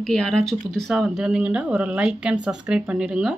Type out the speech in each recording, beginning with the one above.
சேனலுக்கு யாராச்சும் புதுசாக வந்திருந்தீங்கன்னா ஒரு லைக் அண்ட் சப்ஸ்கிரைப் பண்ணிடுங்க.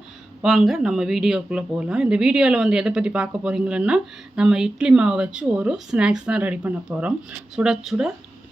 வாங்க நம்ம வீடியோக்குள்ளே போகலாம் இந்த வீடியோவில் வந்து எதை பற்றி பார்க்க போகிறீங்களன்னா நம்ம இட்லி மாவு வச்சு ஒரு ஸ்நாக்ஸ் தான் ரெடி பண்ண போகிறோம் சுட சுட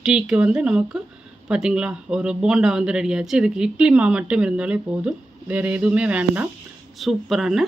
டீக்கு வந்து நமக்கு பார்த்திங்களா ஒரு போண்டா வந்து ரெடியாச்சு இதுக்கு இட்லி மாவு மட்டும் இருந்தாலே போதும். வேறு எதுவுமே வேண்டாம். சூப்பரான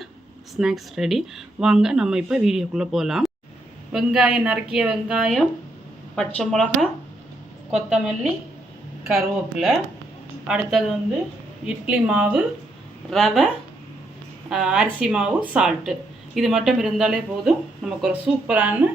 ஸ்நாக்ஸ் ரெடி வாங்க நம்ம இப்போ வீடியோக்குள்ளே போகலாம் வெங்காயம் நறுக்கிய வெங்காயம் பச்சை மிளகா கொத்தமல்லி கருவேப்பிலை. அடுத்தது வந்து இட்லி மாவு ரவை அரிசி மாவு சால்ட்டு இது மட்டும் இருந்தாலே போதும். நமக்கு ஒரு சூப்பரான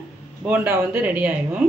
போண்டா வந்து ரெடி ஆகிடும்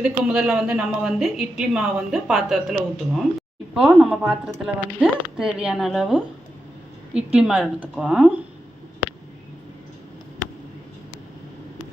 இதுக்கு முதல்ல வந்து நம்ம வந்து இட்லி மாவு வந்து பாத்திரத்தில் ஊற்றுவோம் இப்போது நம்ம பாத்திரத்தில் வந்து தேவையான அளவு இட்லி மாவு எடுத்துக்குவோம்.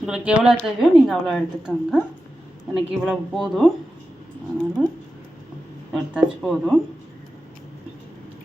உங்களுக்கு எவ்வளோ தேவையோ நீங்கள் அவ்வளோ எடுத்துக்கோங்க. எனக்கு இவ்வளோ போதும். அதனால் எடுத்தாச்சு போதும்.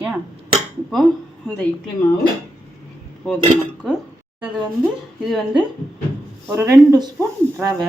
ஓகே? இப்போது இந்த இட்லி மாவு போதும் நமக்கு. அது வந்து இது வந்து ஒரு ரெண்டு ஸ்பூன் ரவை.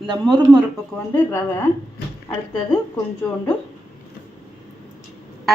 இந்த முறுமுறுப்புக்கு வந்து ரவை. அடுத்தது கொஞ்சோண்டு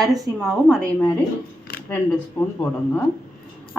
அரிசி மாவும் அதே மாதிரி ரெண்டு ஸ்பூன் போடுங்க.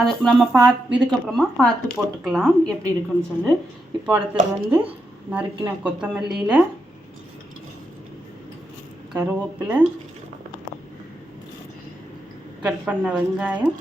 அது நம்ம பா இதுக்கப்புறமா பார்த்து போட்டுக்கலாம். எப்படி இருக்குன்னு சொல்லி. இப்போ அடுத்தது வந்து நறுக்கின கொத்தமல்லியில் கருவேப்பிலை கட் பண்ண வெங்காயம்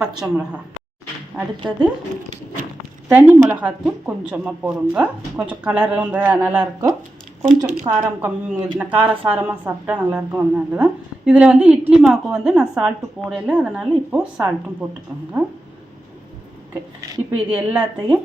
பச்சை மிளகாய் அடுத்தது தனி மிளகாத்தூள் கொஞ்சமாக போடுங்க. கொஞ்சம் கலரும் நல்லாயிருக்கும் கொஞ்சம் காரம் கம்மி காரம் சாரமாக சாப்பிட்டா நல்லாயிருக்கும் அதனால தான் இதில் வந்து இட்லி மாவுக்கு வந்து நான் சால்ட்டு போடலை. அதனால் இப்போது சால்ட்டும் போட்டுக்கோங்க. ஓகே இப்போ இது எல்லாத்தையும்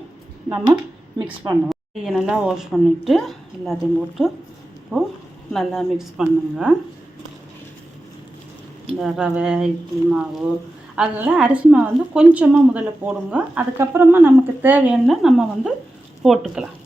நம்ம மிக்ஸ் பண்ணுவோம். கையை நல்லா வாஷ் பண்ணிவிட்டு எல்லாத்தையும் போட்டு இப்போது நல்லா மிக்ஸ் பண்ணுங்க. இந்த ரவை இட்லி மாவு அதனால் அரிசி மாவு வந்து கொஞ்சமாக முதல்ல போடுங்க. அதுக்கப்புறமா நமக்கு தேவையான நம்ம வந்து போட்டுக்கலாம்.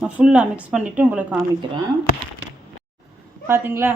நான் ஃபுல்லாக மிக்ஸ் பண்ணிவிட்டு உங்களுக்கு காமிக்கிறேன். பார்த்தீங்களா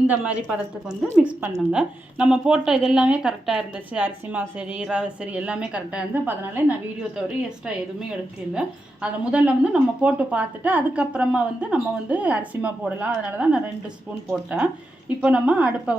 இந்த மாதிரி பதத்துக்கு வந்து மிக்ஸ் பண்ணுங்க. நம்ம போட்ட இது எல்லாமே கரெக்டாக இருந்துச்சு. அரிசிமா சரி ரவை சரி எல்லாமே கரெக்டாக இருந்துச்சு அப்போ அதனால நான் வீடியோ தவிர எக்ஸ்ட்ரா எதுவுமே எடுக்கல. அதை முதல்ல வந்து நம்ம போட்டு பார்த்துட்டு அதுக்கப்புறமா வந்து நம்ம வந்து அரிசிமா போடலாம். அதனால தான் நான் ரெண்டு ஸ்பூன் போட்டேன். இப்போ நம்ம அடுப்பை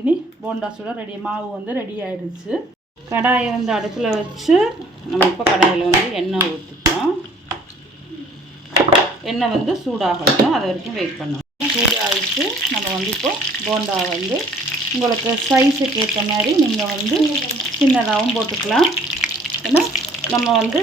இனி போண்டா சுட ரெடி மாவு வந்து ரெடி ஆயிடுச்சு. கடாயை வந்து அடுப்பில் வச்சு நம்ம இப்போ கடாயில் வந்து எண்ணெய் ஊற்றிட்டோம் எண்ணெய் வந்து சூடாகட்டும். அது வரைக்கும் வெயிட் பண்ணணும். சூடு ஆகிட்டு நம்ம வந்து இப்போ போண்டா வந்து உங்களுக்கு சைஸுக்கு ஏற்ற மாதிரி நீங்கள் வந்து சின்னதாகவும் போட்டுக்கலாம். ஏன்னா நம்ம வந்து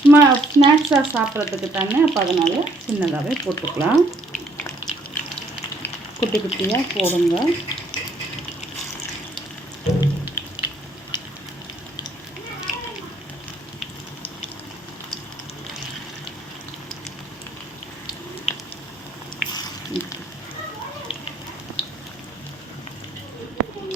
ஸ்மா ஸ்நாக்ஸாக சாப்பிட்றதுக்கு தானே அப்போ அதனால் சின்னதாகவே போட்டுக்கலாம். குட்டி குட்டியாக போடுங்க.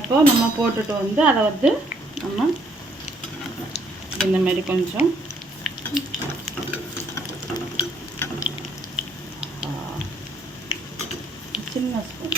இப்போ நம்ம போட்டுட்டு வந்து அதை வந்து நம்ம இந்த மாதிரி கொஞ்சம் சின்ன ஸ்பூன்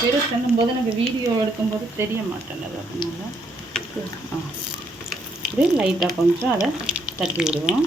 பெரிய போது எனக்கு வீடியோ எடுக்கும்போது தெரிய மாட்டேங்குது அதனால. ஆ அப்படியே லைட்டாக கொஞ்சம் அதை தட்டி விடுவோம்.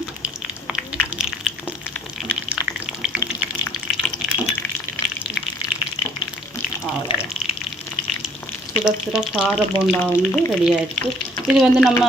அவ்வளோதான் சுட சுட கார போண்டா வந்து ரெடி ஆகிடுச்சு இது வந்து நம்ம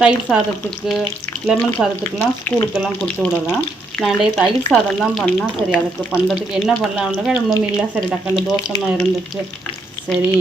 தயிர் சாதத்துக்கு லெமன் சாதத்துக்கெல்லாம் ஸ்கூலுக்கெல்லாம் கொடுத்து விடலாம். நான் தயிர் சாதம் தான் பண்ணால் சரி அதுக்கு பண்ணுறதுக்கு என்ன பண்ணலாம்னு ஒன்றும் இல்லை. சரி டக்குன்னு தோசமாக இருந்துச்சு. சரி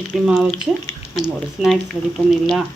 இட்லி மாவு வச்சு நம்ம ஒரு ஸ்நாக்ஸ் ரெடி பண்ணிடலாம்.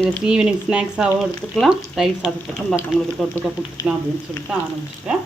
இதை ஈவினிங் ஸ்நாக்ஸாகவும் எடுத்துக்கலாம். தயிர் சாதத்துக்கும் பசங்களுக்கு தொட்டுக்க கொடுத்துக்கலாம் அப்படின்னு சொல்லிட்டு ஆரம்பிச்சிட்டேன்.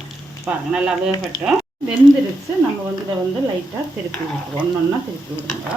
பாருங்கள் நல்லா வேகட்டும். வெந்துருச்சு. நம்ம வந்து இதை வந்து லைட்டாக திருப்பி விட்டுருவோம். ஒன்று ஒன்றா திருப்பி விடுங்க.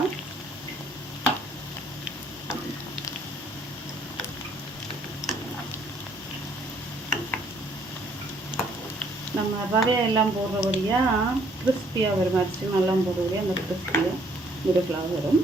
நம்ம ரவையெல்லாம் போடுறபடியாக கிறிஸ்பியாக வரும் அரிசியும் எல்லாம் போடுறபடியாக அந்த கிறிஸ்பியாக மிருகலாக வரும்.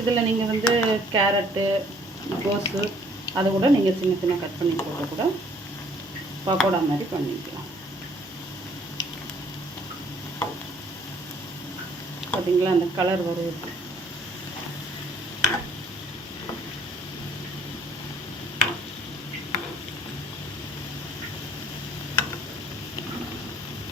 இதில் நீங்கள் வந்து கேரட்டு கோஸு அதை கூட நீங்கள் சின்ன சின்ன கட் பண்ணி போட கூட பக்கோடா மாதிரி பண்ணிக்கலாம். பார்த்திங்களா அந்த கலர் வரும்.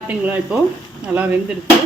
பார்த்தீங்களா இப்போ? நல்லா வெந்திருக்கு.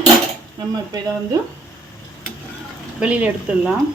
நம்ம இப்போ இதை வந்து வெளியில் எடுத்துடலாம்.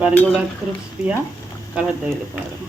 பாருங்கள் இவ்வளோ கிறிஸ்பியாக கலர் தவிர பாருங்க.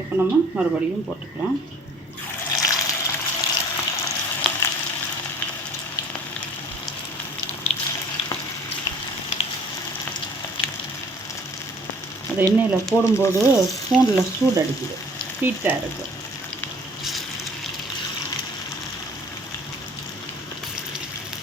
இப்போ நம்ம மறுபடியும் போட்டுக்கலாம். அது எண்ணெயில் போடும்போது ஸ்பூனில் சூடு அடிக்குது. ஹீட்டாக இருக்குது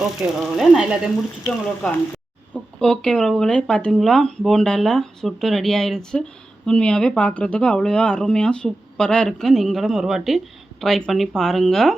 ஓகே உறவுகளே நான் எல்லாத்தையும் முடிச்சுட்டு உங்களுக்கு காமிக்கிறேன் ஓகே உறவுகளே பார்த்தீங்களா போண்டாலாம் சுட்டு ரெடி ஆயிடுச்சு உண்மையாகவே பார்க்குறதுக்கு அவ்வளோ அருமையாக சூப்பராக இருக்குது நீங்களும் ஒரு வாட்டி ட்ரை பண்ணி பாருங்கள்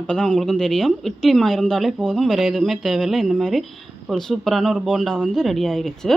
அப்போ தான் உங்களுக்கும் தெரியும். இட்லி மா இருந்தாலே போதும். வேறு எதுவுமே தேவையில்லை. இந்த மாதிரி ஒரு சூப்பரான ஒரு போண்டா வந்து ரெடி ஆயிடுச்சு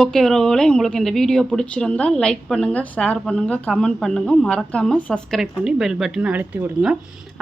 ஓகே உறவுகளே உங்களுக்கு இந்த வீடியோ பிடிச்சிருந்தா லைக் பண்ணுங்கள் ஷேர் பண்ணுங்கள் கமெண்ட் பண்ணுங்கள் மறக்காமல் சப்ஸ்கிரைப் பண்ணி பெல் பட்டனை அழுத்தி விடுங்க.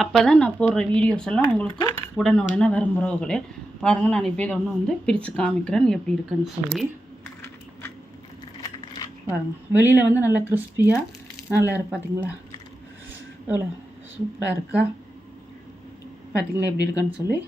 அப்போ தான் நான் போடுற வீடியோஸ் எல்லாம் உங்களுக்கு உடனே உடனே வரும் உறவுகளே. பாருங்கள் நான் இப்போ இதை ஒன்று வந்து பிரித்து காமிக்கிறேன். எப்படி இருக்குன்னு சொல்லி. பாருங்க வெளியில் வந்து நல்லா கிறிஸ்பியாக நல்லா இருக்கு பார்த்தீங்களா எவ்வளோ சூப்பராக இருக்கா? பார்த்தீங்களா எப்படி இருக்கான்னு சொல்லி.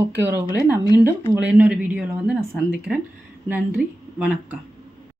ஓகே உறவுகளே நான் மீண்டும் உங்களை இன்னொரு வீடியோவில் வந்து நான் சந்திக்கிறேன். நன்றி வணக்கம்.